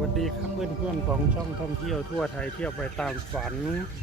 วัสดีครับเพื่อนๆของช่องท่องเที่ยวทั่วไทยเที่ยวไปตามฝัน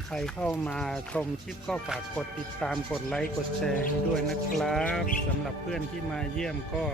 ใครเข้ามาชมคลิปก็ฝากกดติดตามกดไลค์กดแชร์ด้วยนะครับสำหรับเพื่อนที่มาเยี่ยมก็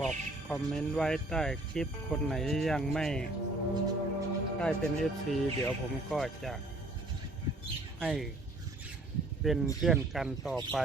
บอกคอมเมนต์ไว้ใต้คลิปคนไหนยังไม่ได้เป็น FC เดี๋ยวผมก็จะให้เป็นเพื่อนกันต่อไป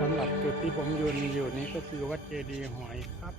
สำหรับจุดที่ผมยืนอยู่นี้ก็คือวัดเจดีย์หอยครับ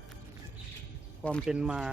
ความเป็นมา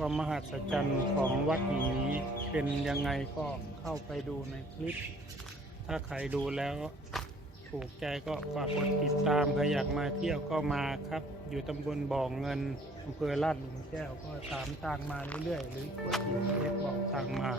ความมหัศจรรย์ของวัดแห่งนี้เป็นยังไงก็เข้าไปดูในคลิป ถ้าใครดูแล้วถูกใจก็ฝากกดติดตามใครอยากมาเที่ยวก็มาครับ อยู่ตำบลบ่อเงินอำเภอลาดหลุมแก้วก็ตามทางมาเรื่อยๆ หรือกดทีเล็กบอกทางมา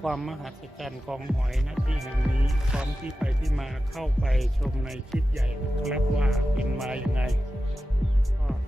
ความมหัศจรรย์ของหอยณที่แห่งนี้พร้อมที่ไปที่มาเข้าไปชมในคลิปใหญ่ครับว่าเป็นมาอย่างไง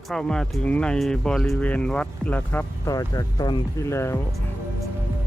เข้ามาถึงในบริเวณวัดแล้วครับ ต่อจากตอนที่แล้ว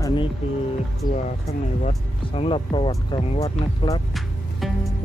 อันนี้คือตัวข้างในวัดสำหรับประวัติของวัดนะครับ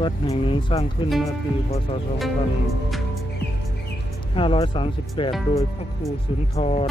วัดแห่งนี้สร้างขึ้นเมื่อปีพศ 2538 โดยพระครูสุนทร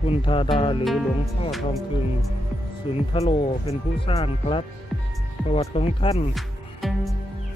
คุณธาดาหรือหลวงพ่อทองคึงสุนทโลเป็นผู้สร้างครับ ประวัติของท่าน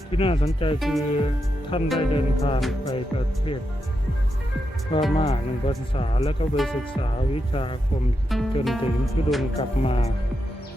ที่น่าสนใจคือท่านได้เดินทางไปประเทศ พม่าหนึ่งพรรษาแล้วก็ไปศึกษาวิชาคมจนถึงทุดงกลับมา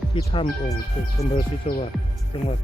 ที่ถ้ำองค์ตึกอำเภอศรีสวัสดิ์จังหวัด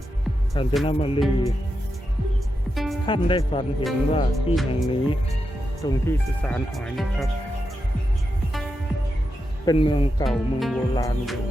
กาญจนบุรีท่านได้ฝันเห็นว่าที่แห่งนี้ตรงที่สุสานหอยนี่ครับ เป็นเมืองเก่าเมืองโบราณอยู่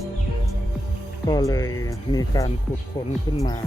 ก็เลยมีการขุดค้นขึ้นมา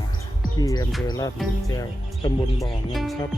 ที่อำเภอลาดหลุมแก้วตำบลบ่อเงินครับ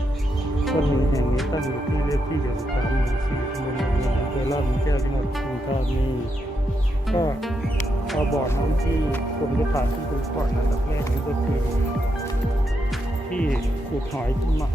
ต้นแห่งนี้ตั้งอยู่ที่เลขที่เดือนสามหมู่สี่ตำบลบ่อเงินอำเภอลาดหลุมแก้วจังหวัดปทุมธานีก็เอาบ่อน้ำที่ผมได้ผ่านที่ดูก่อนอันดับแรกนี่ก็คือที่ขุดหอยขึ้นมา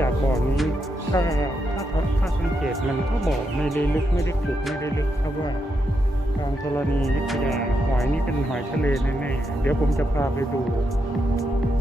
จากบ่อนี้ถ้าถ้าถ้าสังเกตมันก็บอกไม่ได้ลึกไม่ได้ขุดไม่ได้ลึกครับว่าทางธรณีวิทยาหอยนี่เป็นหอยทะเลแน่ เดี๋ยวผมจะพาไปดู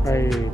ไป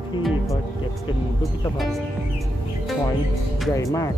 ที่เขาเก็บเป็นพิพิธภัณฑ์หอยใหญ่มาก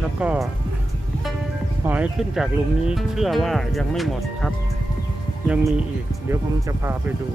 แล้วก็หอยขึ้นจากหลุมนี้เชื่อว่ายังไม่หมดครับ ยังมีอีก เดี๋ยวผมจะพาไปดู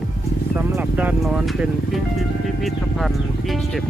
สำหรับด้านนอนเป็นพิพิพิพิธภัณฑ์ที่เก็บ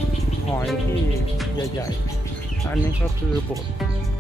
หอยที่ใหญ่ ๆ อันนี้ก็คือโบสถ์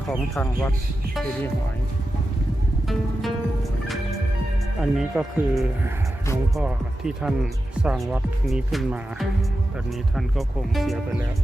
ของทางวัดเจดีย์หอย อันนี้ก็คือหลวงพ่อที่ท่านสร้างวัดนี้ขึ้นมาตอนนี้ท่านก็คงเสียไปแล้ว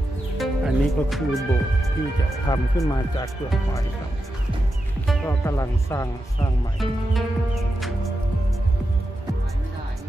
อันนี้ก็คือโบสถ์ที่จะทำขึ้นมาจากเปลือกหอยครับ ก็กำลังสร้างสร้างใหม่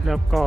แล้วก็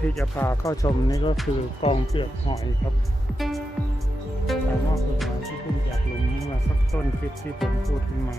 ที่จะพาเข้าชมนี่ก็คือกองเปลือกหอยครับสามารถเป็นหอยที่ขึ้นจากหลุมเมื่อสักต้นคลิปที่ผมพูดขึ้นมา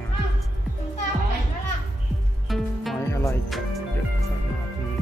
อยอะไรจะเยอะขนาดนี้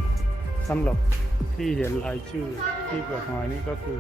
สำหรับที่เห็นรายชื่อที่เปลือกหอยนี่ก็คือ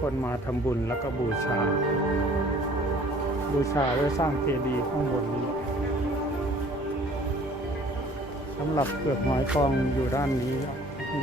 คนมาทำบุญแล้วก็บูชา บูชาไว้สร้างเจดีย์ข้างบนนี้สำหรับเปลือกหอยกองอยู่ด้านนี้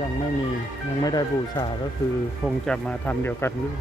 ยังไม่มียังไม่ได้บูชาก็คือคงจะมาทำเดียวกันหรือ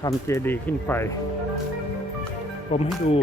ทำเจดีย์ขึ้นไป ผมให้ดู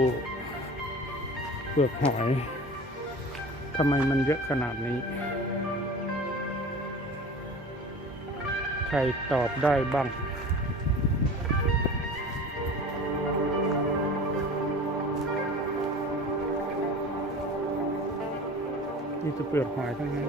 เปลือกหอย ทำไมมันเยอะขนาดนี้ ใครตอบได้บ้างนี่จะเปลือกหอยทั้งนั้น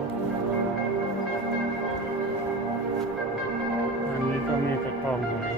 อันนี้ก็มีกระกองหอย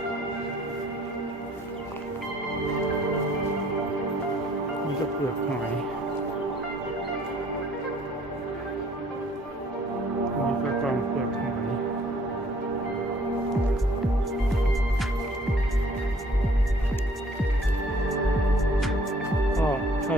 นี่ก็เปลือกหอย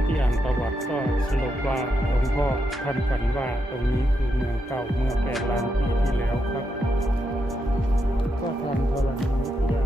ที่อ่านประวัติก็สรุปว่าหลวงพ่อท่านฝันว่าตรงนี้คือเมืองเก่าเมื่อแปดล้านปีที่แล้วครับ ก็ทางธรณีวิทยา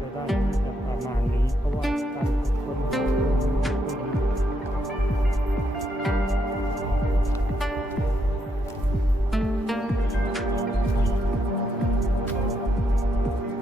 จะได้น่าจะประมาณนี้เพราะว่าการค้นหา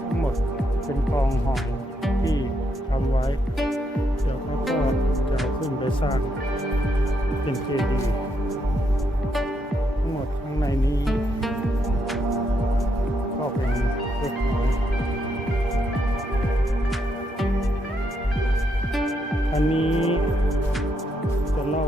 ทั้งหมดเป็นกองหอยที่ทำไว้ เดี๋ยวเขาก็ขึ้นไปสร้างเป็นเจดีย์ทั้งหมดข้างในนี้ก็เป็นเล็กน้อยอันนี้จะเล่า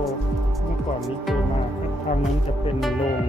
เมื่อก่อนนี้เคยมาทางนั้นจะเป็นโรง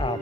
อาบ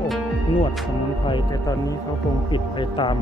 อบนวดสมุนไพรแต่ตอนนี้เขาคงปิดไปตาม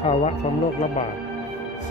ภาวะของโรคระบาด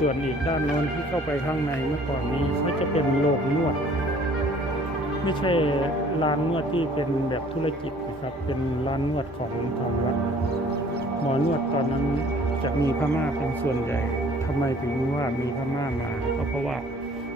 ส่วนอีกด้านโน้นที่เข้าไปข้างในเมื่อก่อนนี้เขาจะเป็นโรงนวด ไม่ใช่ร้านนวดที่เป็นแบบธุรกิจนะครับ เป็นร้านนวดของทางวัดหมอนวดตอนนั้นจะมีพม่าเป็นส่วนใหญ่ทำไมถึงว่ามีพม่ามาก็เพราะว่า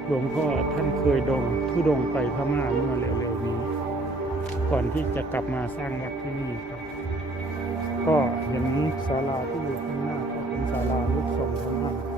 หลวงพ่อท่านเคยดงทุดงไปพม่าเมื่อเร็วๆนี้ ก่อนที่จะกลับมาสร้างวัดที่นี่ครับ ก็เห็นศาลาที่อยู่ข้างหน้าก็เป็นศาลาลูกทรงพม่า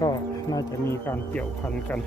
ก็น่าจะมีการเกี่ยวพันกัน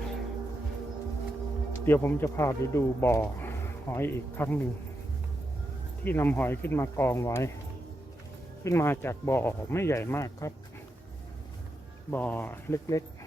เดี๋ยวผมจะพาไปดูบ่อหอยอีกครั้งหนึ่ง ที่นำหอยขึ้นมากองไว้ ขึ้นมาจากบ่อไม่ใหญ่มากครับ บ่อเล็กๆ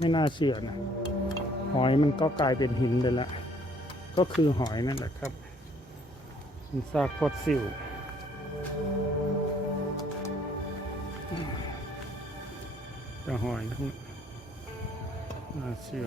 ไม่น่าเชื่อนะ หอยมันก็กลายเป็นหินไปแล้วก็คือหอยนั่นแหละครับเป็นซากฟอสซิลแต่หอยทั้งน่าเชื่อ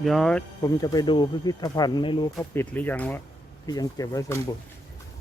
เดี๋ยวผมจะไปดูพิพิธภัณฑ์ ไม่รู้เขาปิดหรือยังวะที่ยังเก็บไว้สมบูรณ์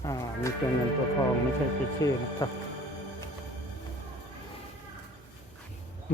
อ่า มีตัวเงินตัวทองไม่ใช่เช่นะครับ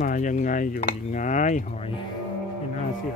มายังไงอยู่ยังไงหอยไม่น่าเชื่อ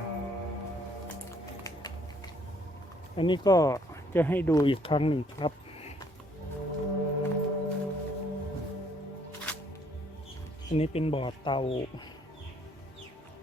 อันนี้ก็จะให้ดูอีกครั้งหนึ่งครับ อันนี้เป็นบ่อเตา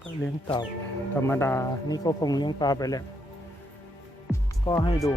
ก็เลี้ยงเต่าธรรมดา นี่ก็คงเลี้ยงปลาไปแล้ว ก็ให้ดู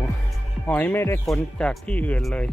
หอยไม่ได้ขนจากที่อื่นเลย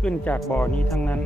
ขึ้นจากบ่อนี้ทั้งนั้น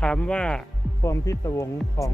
ถามว่าความพิศวงของ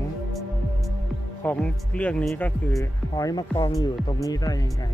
ของเรื่องนี้ก็คือหอยมากองอยู่ตรงนี้ได้ยังไง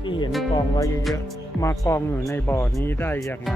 ที่เห็นกองไว้เยอะๆมากองอยู่ในบ่อนี้ได้อย่างไร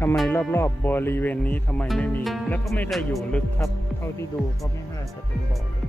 ทำไมรอบๆบบริเวณนี้ทำไมไม่มี แล้วก็ไม่ได้อยู่ลึกครับ เท่าที่ดูก็ไม่น่าจะเป็นบ่อลึก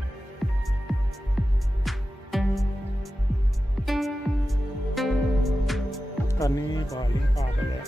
ตอนนี้บ่อเลี้ยงปลาไปแล้ว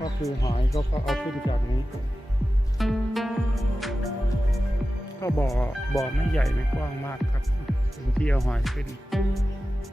ก็คือหอยก็เอาขึ้นจากนี้ ก็บ่อบ่อไม่ใหญ่ไม่กว้างมากครับถึงที่เอาหอยขึ้น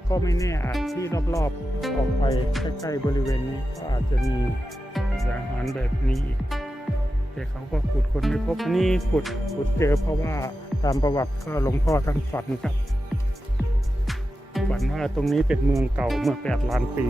ก็ไม่แน่อาจที่รอบๆออกไปใกล้ๆบริเวณนี้ก็อาจจะมีอาหารแบบนี้อีกแต่เขาก็ขุดคนไม่พบอันนี่ขุดขุดเจอเพราะว่าตามประวัติก็หลวงพ่อท่านฝันครับฝันว่าตรงนี้เป็นเมืองเก่าเมื่อแปดล้านปี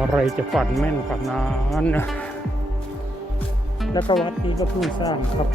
อะไรจะฝันแม่นฝันนานนะแล้วก็วัดนี้ก็เพิ่งสร้างครับ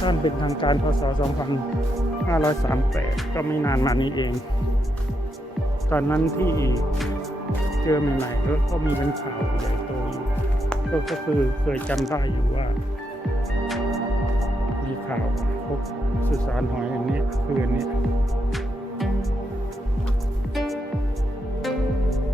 สร้างเป็นทางการพศ 2538 ก็ไม่นานมานี้เอง ตอนนั้นที่เจอใหม่ๆก็ก็มีเป็นข่าวใหญ่โตอยู่ก็ก็คือเคยจำได้อยู่ว่า มีข่าวพบสุสานหอยอันนี้คืออันนี้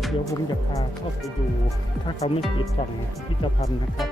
เดี๋ยวผมจะพาเข้าไปดู ถ้าเขาไม่ปิดฝั่งพิพิธภัณฑ์นะครับ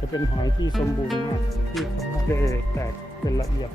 จะเป็นหอยที่สมบูรณ์มากที่เขาไม่ได้แตกเป็นละเอียด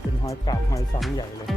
เป็นหอยกาบหอยสังใหญ่เลย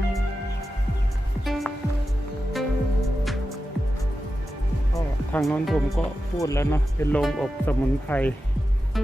ก็ทางโน้นผมก็พูดแล้วเนาะเป็นโรงอบสมุนไพร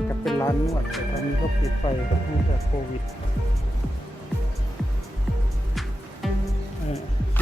กับเป็นร้านนวดแต่ตอนนี้ก็ปิดไปเนื่องจากโควิด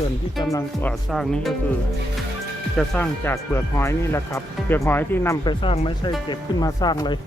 อนที่กำลังก่อสร้างนี่ก็คือ จะสร้างจากเปลือกหอยนี่แหละครับ เปลือกหอยที่นำไปสร้างไม่ใช่เก็บขึ้นมาสร้างเลย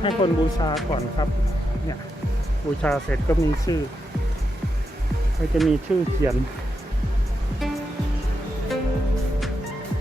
ให้คนบูชาก่อนครับ เนี่ยบูชาเสร็จก็มีชื่อก็จะมีชื่อเขียน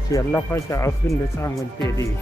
เขียนแล้วค่อยจะเอาขึ้นไปสร้างเป็นเจดีย์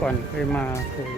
ก่อนเคยมาเคย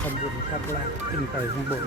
ทำบุญชักลากขึ้นไปข้างบน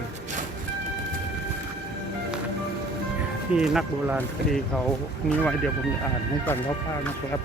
ที่นักโบราณคดีเขานี้ไว้เดี๋ยวผมจะอ่านให้ฟังคร่าวๆนะครับ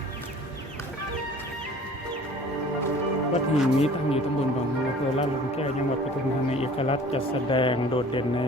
วัดแห่งนี้ตั้งอยู่ตำบลบางบัวอำเภอลาดหลุมแก้วจังหวัดปทุมธานีเอกลักษณ์จัดแสดงโดดเด่นใน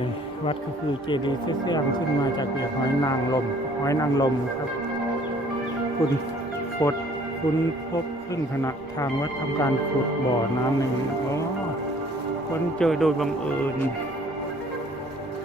วัดก็คือเจดีย์เสื่อมซึ่งมาจากเปียหอยนางลมหอยนางลมครับ คุณกด คุณพบขึ้นขณะทางวัดทำการขุดบ่อน้ำหนึ่งอ๋อคนเจอโดยบังเอิญ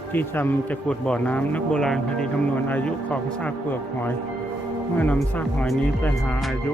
ที่ทำจะขุดบ่อน้ำนักโบราณคดีคำนวณอายุของซากเปลือกหอย เมื่อนำซากหอยนี้ไปหาอายุ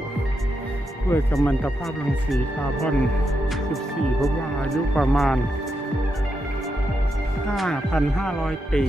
ด้วยกัมมันตภาพรังสีคาร์บอน 14 พบว่าอายุประมาณ 5,500 ปี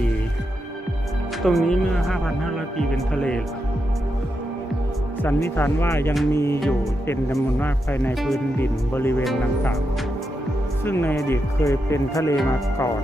ตรงนี้เมื่อ 5,500 ปีเป็นทะเลหรอ สันนิษฐานว่ายังมีอยู่เป็นจำนวนมากภายในพื้นดินบริเวณดังกล่าวซึ่งในอดีตเคยเป็นทะเลมาก่อน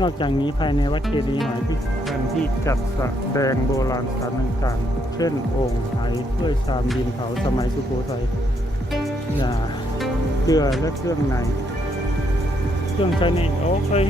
นอกจากนี้ภายในวัดเจดีย์หอยพิพิธภัณฑ์ที่จัดแสดงโบราณสถานต่างๆ เช่นองค์ไหถ้วยชามดินเผาสมัยสุโขทัยยาเกลือและเครื่องใน เครื่องใช้ในโอ้เคย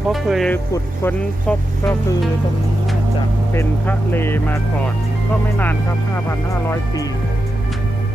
เขาเคยขุดค้นพบก็คือตรงนี้น่าจะเป็นทะเลมาก่อน ก็ไม่นานครับ 5,500 ปี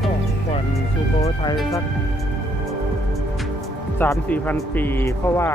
ก็ก่อนสุโขทัยสัก3-4,000ปี เพราะว่า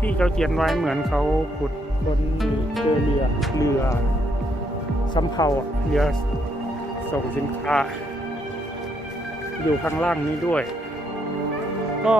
ที่เขาเขียนไว้เหมือนเขาขุดค้นเจอเรือเรือสำเภาเรือส่งสินค้า อยู่ข้างล่างนี้ด้วย ก็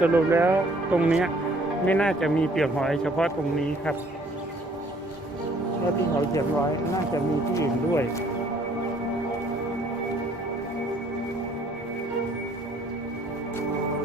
สรุปแล้วตรงนี้ไม่น่าจะมีเปลือกหอยเฉพาะตรงนี้ครับ เพราที่เขาเขียนไว้น่าจะมีที่อื่นด้วย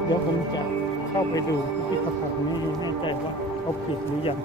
เดี๋ยวผมจะเข้าไปดูพิพิธภัณฑ์นี้แน่ใจว่าเขาปิดหรือยัง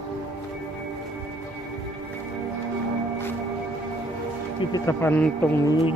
พิพิธภัณฑ์ตรงนี้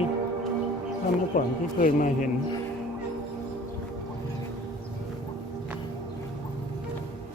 ถ้าเมื่อก่อนที่เคยมาเห็น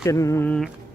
เป็น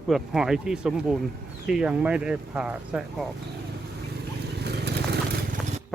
เปลือกหอยที่สมบูรณ์ ที่ยังไม่ได้ผ่าแสะออก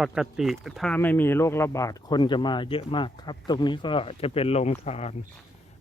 ปกติถ้าไม่มีโรคระบาดคนจะมาเยอะมากครับ ตรงนี้ก็จะเป็นโรงทาน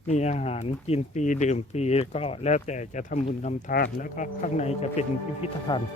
มีอาหารกินฟรีดื่มฟรีก็แล้วแต่จะทำบุญทำทาน แล้วก็ข้างในจะเป็นพิพิธภัณฑ์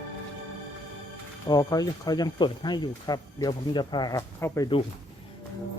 อ๋อเขาเขายังเปิดให้อยู่ครับ เดี๋ยวผมจะพาเข้าไปดู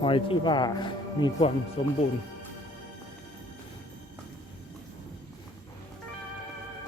หอยที่ว่ามีความสมบูรณ์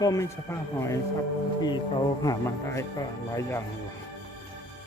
ก็ไม่เฉพาะหอยครับที่เขาหามาได้ก็หลายอย่างอยู่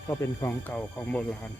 ก็เป็นของเก่าของโบราณ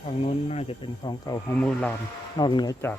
ทางนู้นน่าจะเป็นของเก่าของโบราณนอกเหนือจาก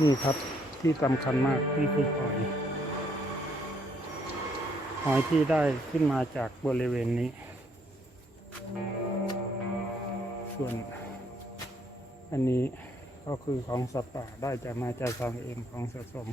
นี่ครับที่สำคัญมากนี่คือหอยหอยที่ได้ขึ้นมาจากบริเวณนี้ ส่วนอันนี้ ก็คือของสัตว์ป่าได้จะมาจากทางเอ็มของสะสม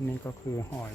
นนี้ก็คือหอย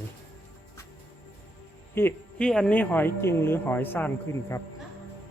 ที่ที่อันนี้หอยจริงหรือหอยสร้างขึ้นครับ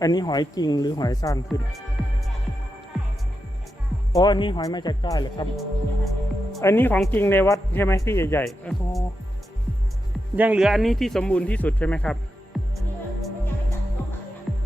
อันนี้หอยจริงหรือหอยสร้างขึ้นอ๋ออันนี้หอยมาจากใต้เหรอครับ อันนี้ของจริงในวัดใช่ไหมที่ใหญ่ๆโอ้โหยังเหลืออันนี้ที่สมบูรณ์ที่สุดใช่ไหมครับ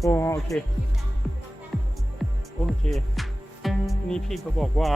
โอ้โอเค โอเค นี่พี่เขาบอกว่า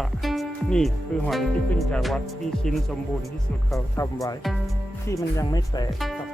นี่คือหอยที่ขึ้นจากวัดที่ชิ้นสมบูรณ์ที่สุดเขาทำไว้ ที่มันยังไม่แตกครับ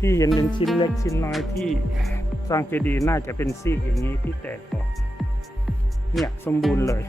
ที่เห็นเป็นชิ้นเล็กชิ้นน้อยที่สร้างเจดีย์น่าจะเป็นซี่อย่างนี้ที่แตกออกเนี่ยสมบูรณ์เลย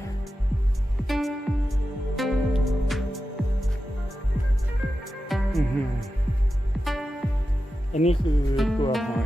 อันนี้คือตัวหอย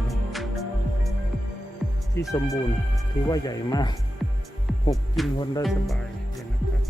ที่สมบูรณ์ ถือว่าใหญ่มากหกกินคนได้สบายเห็นนะครับ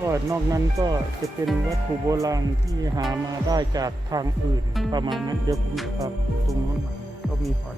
ก็นอกนั้นก็จะเป็นวัตถุโบราณที่หามาได้จากทางอื่นประมาณนั้นเดี๋ยวผมจะพาไปตรงนู้นหน่อยก็มีหอย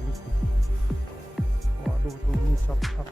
ขอดูตรงนี้ชัด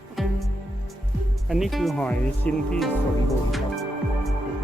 ๆอันนี้คือหอยชิ้นที่สมบูรณ์ครับ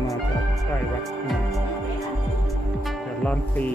มาจากใต้วัดนี่จากล้านปี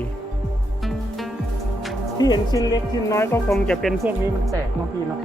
ที่เห็นชิ้นเล็กชิ้นน้อยก็คงจะเป็นพวกนี้มันแตกเนาะพี่เนาะ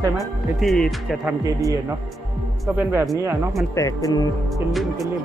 ใช่ไหมไอ้ที่จะทำเจดีย์เนาะก็เป็นแบบนี้อะเนาะมันแตกเป็นเป็นริมเป็นริม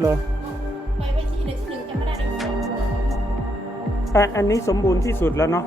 เหรอไปไปที่หนึ่งหนึ่งจะไม่ได้เลยสองหัวอะอันนี้สมบูรณ์ที่สุดแล้วเนาะ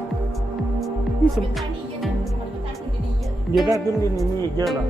นี่สมเป็นการดีเยอะนะเป็นการคุณดีๆเยอะเยอะได้ดุนดินนี่มีอีกเยอะเหรอ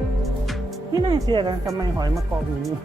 นี่น่าเชื่อนะทำไมหอยมากองอยู่นี่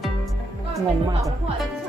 ก็เป็นเก่าพ่อเอลิชาไงท่านเลย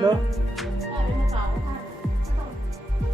เหรอได้เป็นเก่าท่านต้อง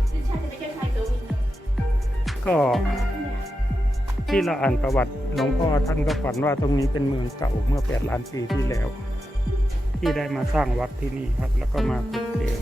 เอลิชาจะไปแก้ไขตัววินเลยก็ที่เราอ่านประวัติหลวงพ่อท่านก็ฝันว่าตรงนี้เป็นเมืองเก่าเมื่อแปดล้านปีที่แล้ว ที่ได้มาสร้างวัดที่นี่ครับ แล้วก็มาขุดเจอ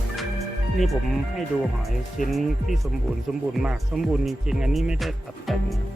นี่ผมให้ดูหอยชิ้นที่สมบูรณ์สมบูรณ์มาก สมบูรณ์จริงๆอันนี้ไม่ได้ตัดแต่งนะ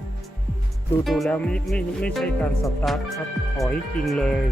ดูดูแล้วไม่ไม่ไม่ใช่การสตาร์ทครับหอยจริงเลย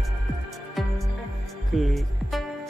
คือ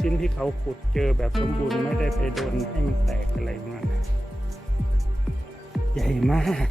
ชิ้นที่เขาขุดเจอแบบสมบูรณ์ไม่ได้ไปโดนให้มันแตกอะไรมากใหญ่มาก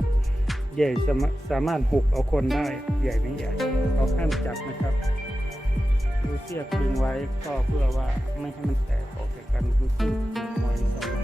ใหญ่สามารถสามารถหุบเอาคนได้ ใหญ่ไม่ใหญ่เอาห้ามจับนะครับดูเสียกดึงไว้ก็เพื่อว่าไม่ให้มันแตกออกจากกันคือหอยสอง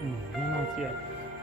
อืมไม่น่าเชื่อ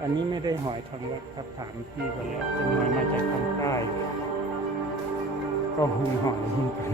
อันนี้ไม่ได้หอยทางวัดครับถามพี่ก็แล้วเป็นหอยมาจากทางใต้ ก็มีหอยเหมือนกัน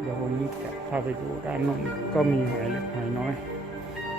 เดี๋ยววันนี้จะพาไปดูด้านโน้นก็มีหอยเล็กหอยน้อย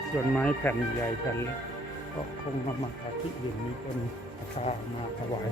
ส่วนไม้แผ่นใหญ่แผ่นเล็กก็คงมามาจาที่อื่นมีเป็นราคามาถวาย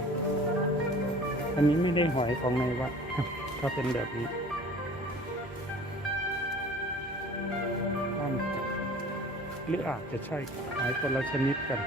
อันนี้ไม่ได้หอยของในวัดครับถ้าเป็นแบบนี้หรืออาจจะใช่หอยคนละชนิดกัน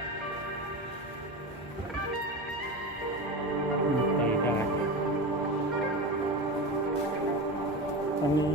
อันนี้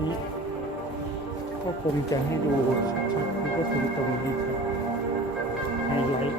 ก็คงจะให้ดูชัดๆนี่ก็คือตรงนี้ครับไฮไลท์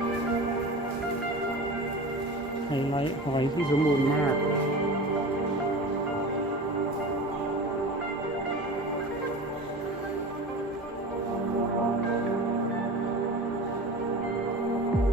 ไฮไลท์หอยที่สมบูรณ์มาก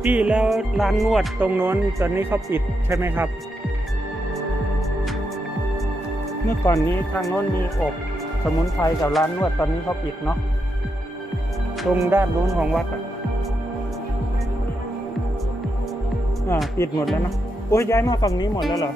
พี่แล้วร้านนวดตรงโน้นตอนนี้เขาปิดใช่ไหมครับ เมื่อก่อนนี้ทางโน้นมีอบ สมุนไพรกับร้านนวดตอนนี้เขาปิดเนาะตรงด้านนู้นของวัดอะปิดหมดแล้วเนะโอ้ยย้ายมาฝั่งนี้หมดแล้วเหรอ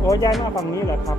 โอ้ยย้ายมาฝั่งนี้เหรอครับ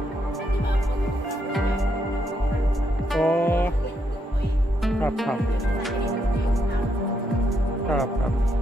โอ้ครับครับครับครับ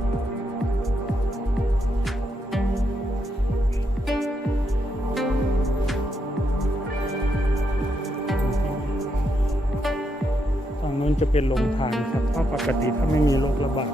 จะเป็นโรงทานครับเพราะปกติถ้าไม่มีโรคระบาด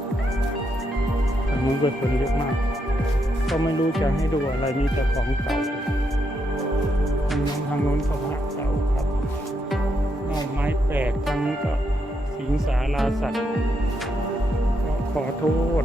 ทางนู้นเป็นคนเยอะมาก ก็ไม่รู้จะให้ดูอะไรมีแต่ของเก่าทางนู้นทางนู้นก็พระเก่าครับนอกไม้แปลกทางนี้ก็สิงสาราสัตว์ก็ขอโทษ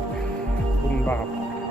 คุณบาป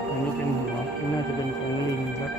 อันนี้เป็นหัวน่าจะเป็นของลิงครับ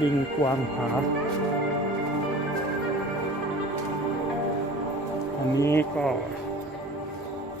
ลิงกวางผา นี้ก็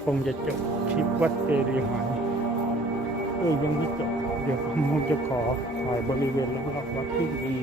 คงจะจบคลิปวัดเจดีย์หอยเออยังไม่จบ เดี๋ยวผมคงจะขอถ่ายบริเวณรอบๆวัดที่มี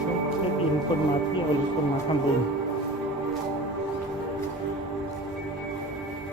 เช็คเช็คอินคนมาเที่ยวหรือคนมาทำบุญ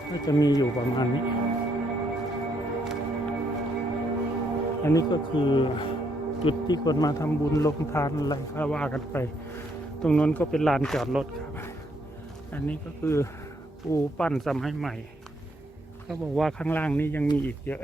ก็จะมีอยู่ประมาณนี้ อันนี้ก็คือจุดที่คนมาทำบุญลงทานอะไรก็ว่ากันไป ตรงนั้นก็เป็นลานจอดรถครับ อันนี้ก็คือปูปั้นสมัยใหม่ เขาบอกว่าข้างล่างนี้ยังมีอีกเยอะ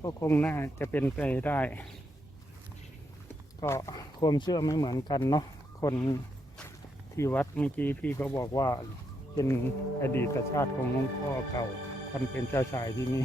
ก็คงน่าจะเป็นไปได้ ก็ความเชื่อไม่เหมือนกันเนาะ คนที่วัดเมื่อกี้พี่เขาบอกว่าเป็นอดีตชาติของหลวงพ่อเก่าท่านเป็นเจ้าชายที่นี่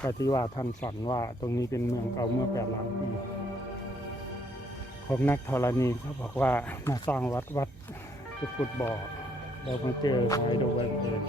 ก็ที่ว่าท่านฝันว่าตรงนี้เป็นเมืองเก่าเมื่อแปดล้านปีของนักธรณีเขาบอกว่ามาสร้างวัดวัด จะขุดบ่อแล้วมาเจอหอยโดยบังเอิญ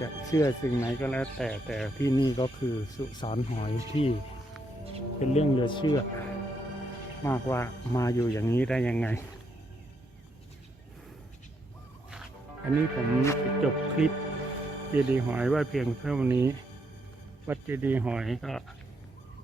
จะเชื่อสิ่งไหนก็แล้วแต่แต่ที่นี่ก็คือสุสานหอยที่เป็นเรื่องเหลือเชื่อ มากว่ามาอยู่อย่างนี้ได้ยังไง อันนี้ผมจบคลิปเจดีย์หอยว่าเพียงเท่านี้ วัดเจดีย์หอยก็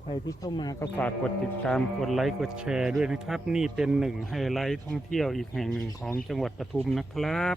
ใครที่เข้ามาก็ฝากกดติดตามกดไลค์กดแชร์ด้วยนะครับ นี่เป็นหนึ่งไฮไลท์ท่องเที่ยวอีกแห่งหนึ่งของจังหวัดปทุมนะครับ